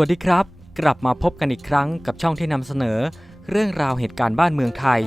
วัสดีครับ กลับมาพบกันอีกครั้งกับช่องที่นำเสนอ เรื่องราวเหตุการณ์บ้านเมืองไทย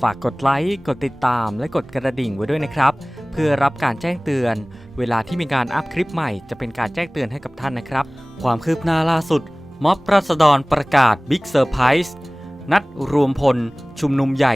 ฝากกดไลค์ กดติดตาม และกดกระดิ่งไว้ด้วยนะครับ เพื่อรับการแจ้งเตือน เวลาที่มีการอัพคลิปใหม่จะเป็นการแจ้งเตือนให้กับท่านนะครับ ความคืบหน้าล่าสุด ม็อบรัษฎรประกาศบิ๊กเซอร์ไพรส์นัดรวมพล ชุมนุมใหญ่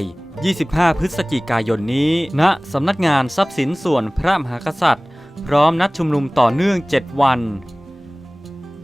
25 พฤศจิกายนนี้ณสำนักงานทรัพย์สินส่วนพระมหากษัตริย์ พร้อมนัดชุมนุมต่อเนื่อง 7 วัน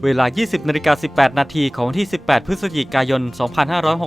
เวลา 20นาฬิกา18 นาทีของวันที่ 18 พฤศจิกายน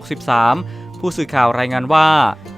2563 ผู้สื่อข่าวรายงานว่า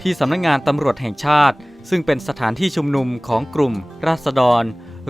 ที่สำนักงานตำรวจแห่งชาติ ซึ่งเป็นสถานที่ชุมนุมของกลุ่ม ราษฎร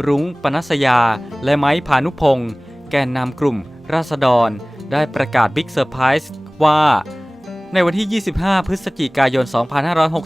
รุ้ง ปนัสยา และไม้พานุพงศ์แกนนำกลุ่ม ราษฎร ได้ประกาศบิ๊กเซอร์ไพรส์ว่า ในวันที่ 25 พฤศจิกายน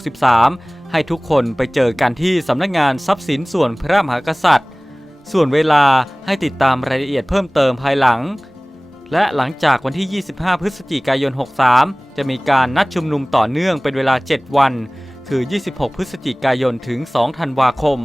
2563 ให้ทุกคนไปเจอกันที่สำนักงานทรัพย์สินส่วนพระมหากษัตริย์ ส่วนเวลาให้ติดตามรายละเอียดเพิ่มเติมภายหลัง และหลังจากวันที่ 25 พฤศจิกายน 63 จะมีการนัดชุมนุมต่อเนื่องเป็นเวลา 7 วัน คือ 26 พฤศจิกายนถึง 2 ธันวาคม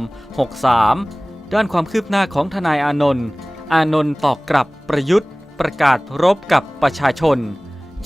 63 ด้านความคืบหน้าของทนายอานนท์อานนท์ตอบกลับประยุทธ์ ประกาศรบกับประชาชน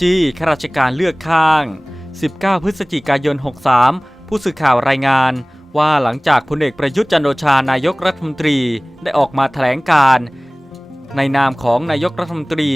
จี้ข้าราชการเลือกข้าง 19 พฤศจิกายน 63 ผู้สื่อข่าวรายงาน ว่าหลังจากพลเอกประยุทธ์จันทร์โอชานายกรัฐมนตรีได้ออกมาแถลงการในนามของนายกรัฐมนตรี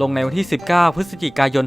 ลงในวันที่ 19 พฤศจิกายน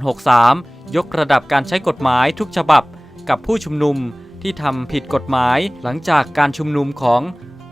63 ยกระดับการใช้กฎหมายทุกฉบับกับผู้ชุมนุมที่ทำผิดกฎหมายหลังจากการชุมนุมของ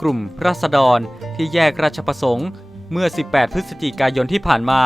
กลุ่มราษฎรที่แยกราชประสงค์เมื่อ 18 พฤศจิกายนที่ผ่านมา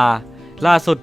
ล่าสุด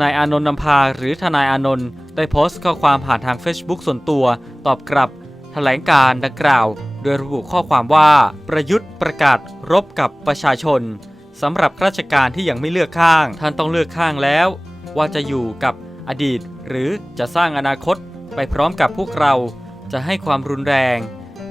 นายอานนท์นำพาหรือทนายอานนท์ได้โพสต์ข้อความผ่านทาง Facebook ส่วนตัว ตอบกลับ แถลงการดังกล่าว โดยระบุข้อความว่า ประยุทธ์ประกาศรบกับประชาชนสำหรับข้าราชการที่ยังไม่เลือกข้าง ท่านต้องเลือกข้างแล้ว ว่าจะอยู่กับอดีต หรือจะสร้างอนาคตไปพร้อมกับพวกเรา จะให้ความรุนแรง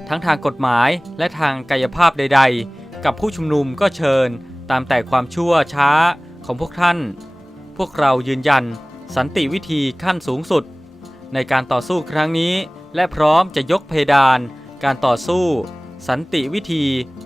ทั้งทางกฎหมายและทางกายภาพใด ๆ กับผู้ชุมนุมก็เชิญ ตามแต่ความชั่วช้าของพวกท่าน พวกเรายืนยัน สันติวิธีขั้นสูงสุด ในการต่อสู้ครั้งนี้ และพร้อมจะยกเพดาน การต่อสู้ สันติวิธี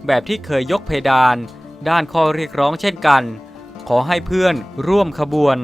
แบบที่เคยยกเพดาน ด้านข้อเรียกร้องเช่นกัน ขอให้เพื่อนร่วมขบวน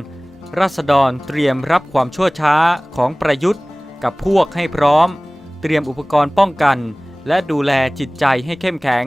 ราษฎรเตรียมรับความชั่วช้าของประยุทธ์กับพวกให้พร้อม เตรียมอุปกรณ์ป้องกัน และดูแลจิตใจให้เข้มแข็ง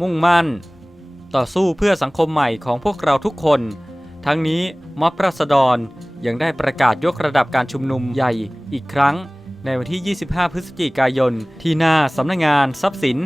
มุ่งมั่น ต่อสู้เพื่อสังคมใหม่ของพวกเราทุกคน ทั้งนี้ม็อบราษฎรยังได้ประกาศยกระดับการชุมนุมใหญ่อีกครั้ง ในวันที่ 25 พฤศจิกายน ที่หน้าสำนักงานทรัพย์สิน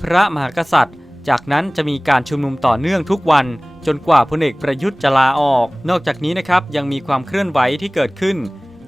พระมหากษัตริย์ จากนั้นจะมีการชุมนุมต่อเนื่องทุกวัน จนกว่าพลเอกประยุทธ์จะลาออก นอกจากนี้นะครับยังมีความเคลื่อนไหวที่เกิดขึ้น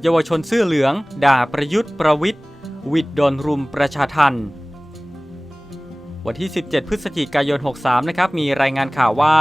เยาวชนเสื้อเหลือง ด่าประยุทธ์ประวิทย์วิดโดนรุมประชาทันวันที่ 17 พฤศจิกายน 63 นะครับ มีรายงานข่าวว่า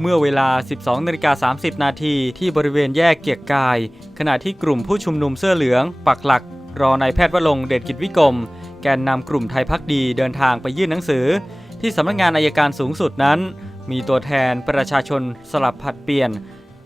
เมื่อเวลา 12นาฬิกา30 นาทีที่บริเวณแยกเกียรกาย ขณะที่กลุ่มผู้ชุมนุมเสื้อเหลือง ปักหลัก รอนายแพทย์วรงเดชกิจวิกรม แกนนำกลุ่มไทยพักดีเดินทางไปยื่นหนังสือ ที่สำนักงานอายการสูงสุดนั้น มีตัวแทนประชาชนสลับผัดเปลี่ยน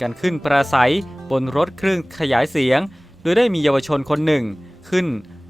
กันขึ้นปราศัยบนรถเครื่องขยายเสียง โดยได้มีเยาวชนคนหนึ่ง ขึ้น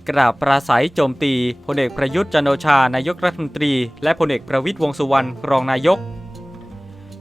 กราบปราศัยโจมตีพลเอกประยุทธ์จันโอชานายกรัฐมนตรี และพลเอกประวิตยวงสุวรรณรองนายก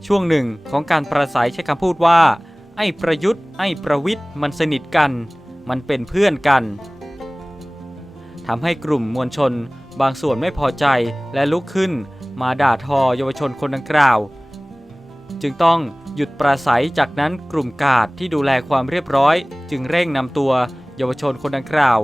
ช่วงหนึ่งของการปราศัยใช้คำพูดว่า ไอ้ประยุทธ์ไอ้ประวิทย์มันสนิทกัน มันเป็นเพื่อนกัน ทำให้กลุ่มมวลชน บางส่วนไม่พอใจและลุกขึ้น มาด่าทอเยาวชนคนดังกล่าว จึงต้องหยุดปราศัยจากนั้นกลุ่มกาดที่ดูแลความเรียบร้อย จึงเร่งนำตัวเยาวชนคนดังกล่าว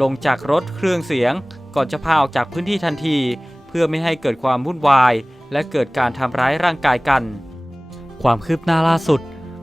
ลงจากรถเครื่องเสียง ก่อนจะพาออกจากพื้นที่ทันที เพื่อไม่ให้เกิดความวุ่นวาย และเกิดการทำร้ายร่างกายกัน ความคืบหน้าล่าสุด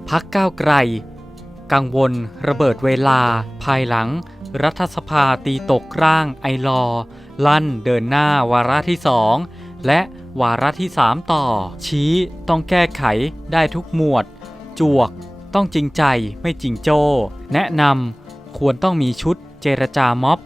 พักก้าวไกล กังวล ระเบิดเวลา ภายหลัง รัฐสภาตีตกร่างไอรอลั่นเดินหน้าวาระที่สองและวาระที่ 3 ต่อ ชี้ต้องแก้ไขได้ทุกหมวด จวก ต้องจริงใจไม่จริงโจ้ แนะนำควรต้องมีชุดเจรจาม็อบ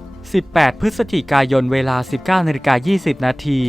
18 พฤศจิกายนเวลา 19นาฬิกา20 นาที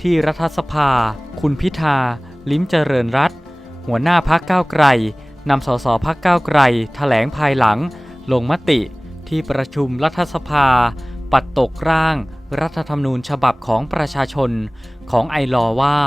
ที่รัฐสภา คุณพิธา ลิ้มเจริญรัตหัวหน้าพักก้าวไกลนำสสพักก้าวไกลแถลงภายหลัง ลงมติที่ประชุมรัฐสภา ปัดตกร่างรัฐธรรมนูญฉบับของประชาชนของไอรอว์ว่า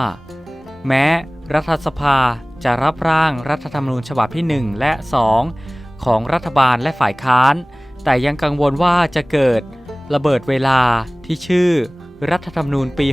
แม้รัฐสภาจะรับร่างรัฐธรรมนูญฉบับที่ 1 และ 2 ของรัฐบาลและฝ่ายค้าน แต่ยังกังวลว่าจะเกิดระเบิดเวลาที่ชื่อ รัฐธรรมนูญปี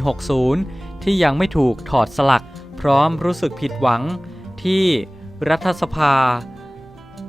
60 ที่ยังไม่ถูกถอดสลัก พร้อมรู้สึกผิดหวังที่รัฐสภา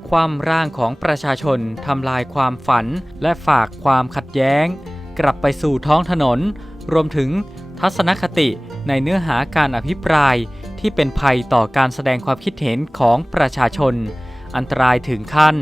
ความร่างของประชาชนทำลายความฝัน และฝากความขัดแย้ง กลับไปสู่ท้องถนน รวมถึงทัศนคติในเนื้อหาการอภิปราย ที่เป็นภัยต่อการแสดงความคิดเห็นของประชาชน อันตรายถึงขั้น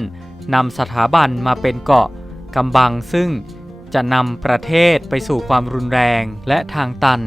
นำสถาบันมาเป็นเกาะกำบังซึ่งจะนำประเทศไปสู่ความรุนแรงและทางตัน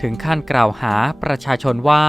ถึงขั้นกล่าวหาประชาชนว่า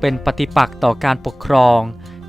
เป็นปฏิปักษ์ต่อการปกครอง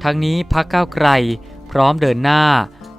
ทั้งนี้พรรคก้าวไกล พร้อมเดินหน้า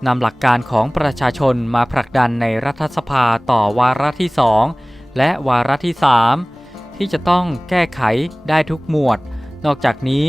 นำหลักการของประชาชนมาผลักดันในรัฐสภาต่อวาระที่ 2 และวาระที่ 3 ที่จะต้องแก้ไขได้ทุกหมวด นอกจากนี้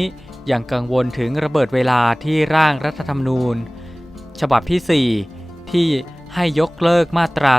ยังกังวลถึงระเบิดเวลาที่ร่างรัฐธรรมนูญ ฉบับที่ 4 ที่ให้ยกเลิกมาตรา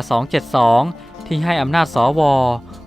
272 ที่ให้อำนาจสว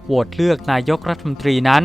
โหวตเลือกนายกรัฐมนตรีนั้น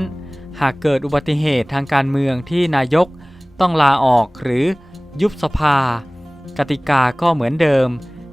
หากเกิดอุบัติเหตุทางการเมืองที่นายก ต้องลาออกหรือยุบสภา กติกาก็เหมือนเดิม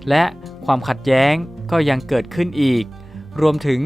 และความขัดแย้งก็ยังเกิดขึ้นอีก รวมถึง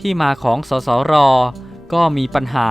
ที่มาของสสร ก็มีปัญหา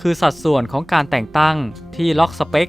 คือสัดส่วนของการแต่งตั้งที่ล็อกสเปค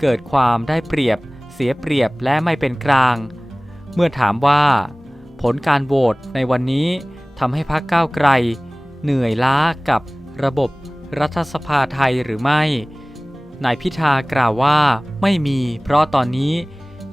เกิดความได้เปรียบ เสียเปรียบและไม่เป็นกลาง เมื่อถามว่า ผลการโหวตในวันนี้ทำให้พรรคก้าวไกล เหนื่อยล้ากับระบบรัฐสภาไทยหรือไม่ นายพิธากล่าวว่าไม่มีเพราะตอนนี้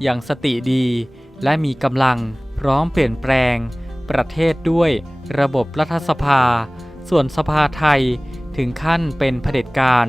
ยังสติดี และมีกำลังพร้อมเปลี่ยนแปลง ประเทศด้วยระบบรัฐสภา ส่วนสภาไทยถึงขั้นเป็นเผด็จการ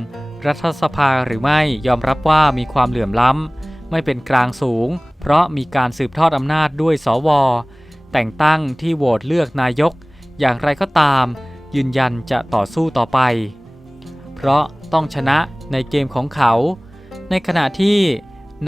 รัฐสภาหรือไม่ยอมรับว่ามีความเหลื่อมล้ำ ไม่เป็นกลางสูง เพราะมีการสืบทอดอำนาจด้วยสว แต่งตั้งที่โหวตเลือกนายก อย่างไรก็ตาม ยืนยันจะต่อสู้ต่อไป เพราะ ต้องชนะในเกมของเขา ในขณะที่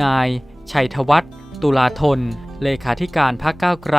นายชัยธวัฒน์ตุลาธน เลขาธิการพรรคก้าวไกล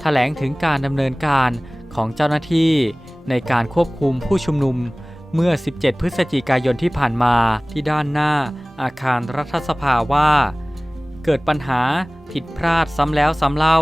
แถลงถึงการดำเนินการของเจ้าหน้าที่ ในการควบคุมผู้ชุมนุมเมื่อ 17 พฤศจิกายนที่ผ่านมาที่ด้านหน้าอาคารรัฐสภาว่า เกิดปัญหาผิดพลาดซ้ำแล้วซ้ำเล่า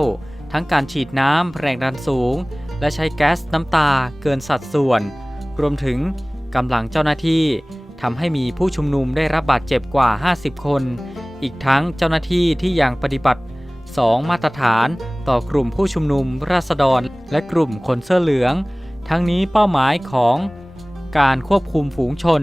ทั้งการฉีดน้ำแรงดันสูง และใช้แก๊สน้ำตาเกินสัดส่วน รวมถึง กำลังเจ้าหน้าที่ทำให้มีผู้ชุมนุมได้รับบาดเจ็บกว่า 50 คน อีกทั้งเจ้าหน้าที่ที่ยังปฏิบัติ 2 มาตรฐานต่อกลุ่มผู้ชุมนุมราษฎร และกลุ่มคนเสื้อเหลือง ทั้งนี้เป้าหมายของการควบคุมฝูงชน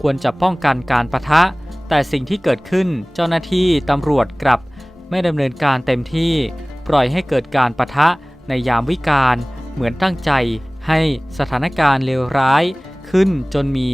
ควรจะป้องกันการประทะ แต่สิ่งที่เกิดขึ้นเจ้าหน้าที่ตำรวจกลับ ไม่ดำเนินการเต็มที่ ปล่อยให้เกิดการประทะในยามวิกาลเหมือนตั้งใจให้สถานการณ์เลวร้าย ขึ้นจนมี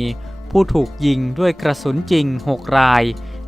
ผู้ถูกยิงด้วยกระสุนจริง 6 ราย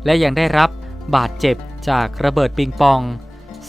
และยังได้รับบาดเจ็บจากระเบิดปิงปอง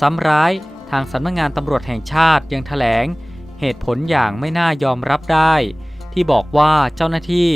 ซ้ำร้ายทางสำนักงงานตำรวจแห่งชาติยังแถลง เหตุผลอย่างไม่น่ายอมรับได้ ที่บอกว่าเจ้าหน้าที่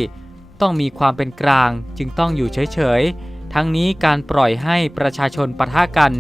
ต้องมีความเป็นกลางจึงต้องอยู่เฉยๆ ทั้งนี้การปล่อยให้ประชาชนปะทะกัน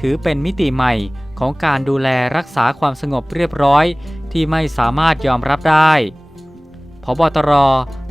ถือเป็นมิติใหม่ของการดูแลรักษาความสงบเรียบร้อย ที่ไม่สามารถยอมรับได้ บตร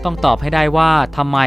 ต้องตอบให้ได้ว่าทำไม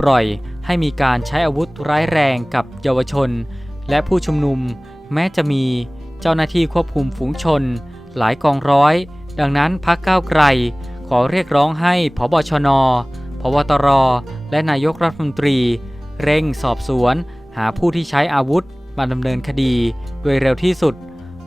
ปล่อยให้มีการใช้อาวุธร้ายแรงกับเยาวชน และผู้ชุมนุม แม้จะมีเจ้าหน้าที่ควบคุมฝูงชน หลายกองร้อย ดังนั้นพักก้าวไกล ขอเรียกร้องให้พบชนพบตร และนายกรัฐมนตรี เร่งสอบสวนหาผู้ที่ใช้อาวุธมาดำเนินคดีโดยเร็วที่สุด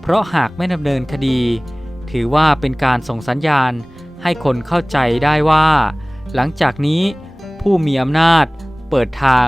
เพราะหากไม่ดำเนินคดี ถือว่าเป็นการส่งสัญญาณ ให้คนเข้าใจได้ว่า หลังจากนี้ผู้มีอำนาจเปิดทาง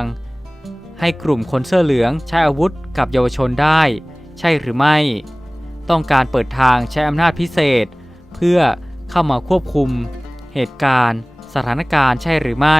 ให้กลุ่มคนเสื้อเหลืองใช้อาวุธกับเยาวชนได้ ใช่หรือไม่ ต้องการเปิดทางใช้อำนาจพิเศษ เพื่อเข้ามาควบคุม เหตุการณ์ สถานการณ์ใช่หรือไม่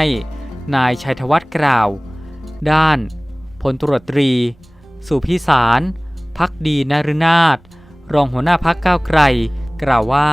นายชัยธวัฒน์กล่าว ด้านพลตรวจตรี สุพิสารพักดีนฤนาถรองหัวหน้าพักก้าวไกล กล่าวว่า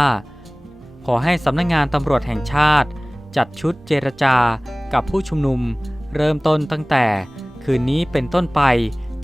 ขอให้สำนักงงานตำรวจแห่งชาติ จัดชุดเจรจากับผู้ชุมนุม เริ่มต้นตั้งแต่คืนนี้เป็นต้นไป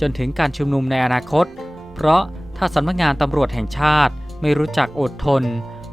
จนถึงการชุมนุมในอนาคต เพราะถ้าสำนักงานตำรวจแห่งชาติไม่รู้จักอดทน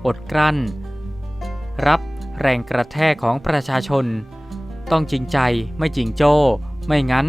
อดกลั้น รับแรงกระแทกของประชาชน ต้องจริงใจไม่จริงโจ้ ไม่งั้น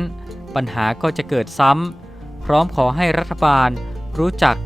ปัญหาก็จะเกิดซ้ำพร้อมขอให้รัฐบาลรู้จัก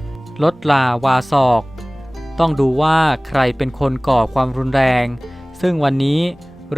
ลดลาวาศอก ต้องดูว่าใครเป็นคนก่อความรุนแรง ซึ่งวันนี้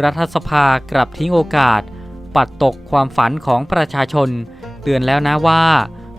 รัฐสภากลับทิ้งโอกาส ปัดตกความฝันของประชาชน เตือนแล้วนะว่า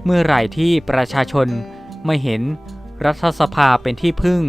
เมื่อไหร่ที่ประชาชนไม่เห็นรัฐสภาเป็นที่พึ่ง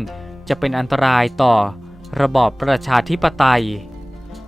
จะเป็นอันตรายต่อระบอบประชาธิปไตย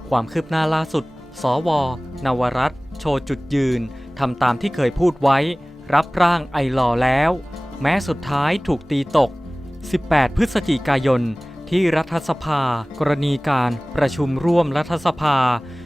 ความคืบหน้าล่าสุด สว นวรัตโชว์จุดยืนทำตามที่เคยพูดไว้ รับร่างไอลอแล้ว แม้สุดท้ายถูกตีตก 18 พฤศจิกายน ที่รัฐสภา กรณีการประชุมร่วมรัฐสภา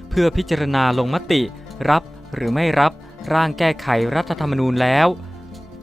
เพื่อพิจารณาลงมติ รับหรือไม่รับร่างแก้ไขรัฐธรรมนูญแล้ว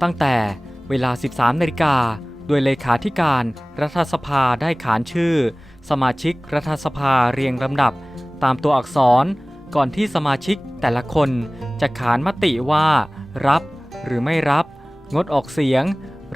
ตั้งแต่เวลา 13นาฬิกาโดยเลขาธิการรัฐสภาได้ขานชื่อ สมาชิกรัฐสภาเรียงลำดับ ตามตัวอักษรก่อนที่สมาชิกแต่ละคนจะขานมติว่า รับหรือไม่รับ งดออกเสียง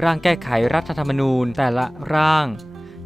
ร่างแก้ไขรัฐธรรมนูญแต่ละร่าง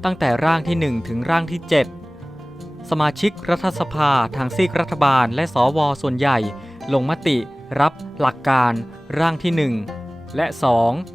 ตั้งแต่ร่างที่ 1 ถึงร่างที่ 7 สมาชิกรัฐสภาทางซีกรัฐบาล และสวส่วนใหญ่ ลงมติ รับหลักการร่างที่ 1 และ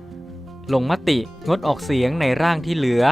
2 ลงมติงดออกเสียงในร่างที่เหลือ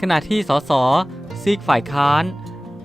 ขณะที่สสซีกฝ่ายค้าน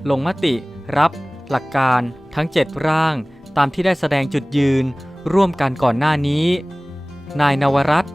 ลงมติ รับ หลักการทั้ง 7 ร่าง ตามที่ได้แสดงจุดยืน ร่วมกันก่อนหน้านี้ นายนวรัตน์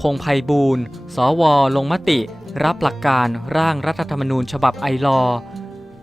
พงไพบูลย์สว ลงมติ รับหลักการร่างรัฐธรรมนูญฉบับไอลอ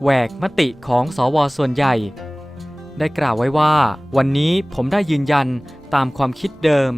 แหวกมติของสวส่วนใหญ่ ได้กล่าวไว้ว่า วันนี้ผมได้ยืนยันตามความคิดเดิม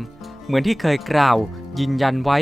เหมือนที่เคยกล่าวยืนยันไว้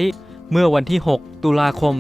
เมื่อวันที่ 6 ตุลาคม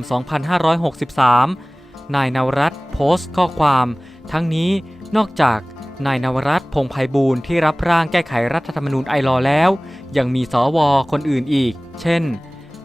2563 นายนวรัตโพสต์ข้อความ ทั้งนี้นอกจากนายนวรัตพงไพบูลย์ที่รับร่างแก้ไขรัฐธรรมนูญไอรอแล้ว ยังมีสวคนอื่นอีก เช่น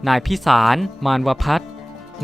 นายพิสาร มานวพัฒน์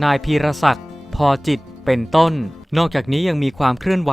นายพีรศักดิ์ พอจิต เป็นต้น นอกจากนี้ยังมีความเคลื่อนไหว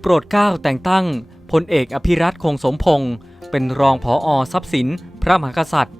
โปรดเกล้าแต่งตั้งพลเอกอภิรัตคงสมพงศ์เป็นรองผออทรัพย์สิน พระมหากษัตริย์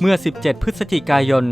เมื่อ 17 พฤศจิกายน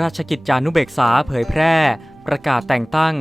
ราชกิจจานุเบกษาเผยแพร่ ประกาศแต่งตั้ง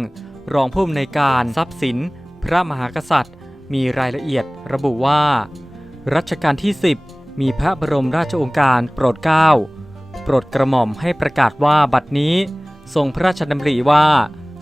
รองผู้อำนวยการทรัพย์สิน พระมหากษัตริย์ มีรายละเอียดระบุว่า รัชกาลที่ 10 มีพระบรมราชโองการโปรดเกล้า ปรดกระหม่อมให้ประกาศว่าบัดนี้ ทรงพระราชดำริว่า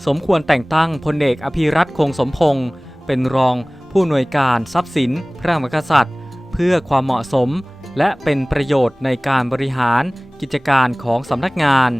สมควรแต่งตั้งพลเอกอภิรัตคงสมพงศ์เป็นรองผู้อำนวยการทรัพย์สิน พระมหากษัตริย์ เพื่อความเหมาะสม และเป็นประโยชน์ในการบริหารกิจการของสำนักงาน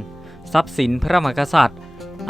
ทรัพย์สินพระมหากษัตริย์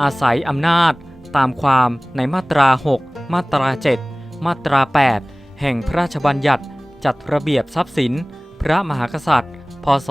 อาศัยอำนาจตามความในมาตรา 6 มาตรา 7 มาตรา 8 แห่งพระราชบัญญัติจัดระเบียบทรัพย์สิน พระมหากษัตริย์ พศ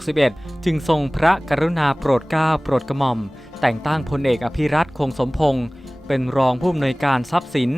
2561 จึงทรงพระกรุณาโปรดเกล้าโปรดกระหม่อม แต่งตั้งพลเอกอภิรัตคงสมพงศ์เป็นรองผู้อำนวยการทรัพย์สิน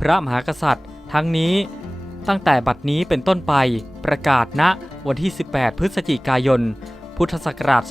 พระมหากษัตริย์ ทั้งนี้ ตั้งแต่บัดนี้เป็นต้นไปประกาศณวันที่ 18 พฤศจิกายน พุทธศักราช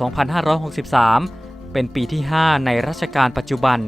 2563 เป็นปีที่ 5 ในรัชกาลปัจจุบัน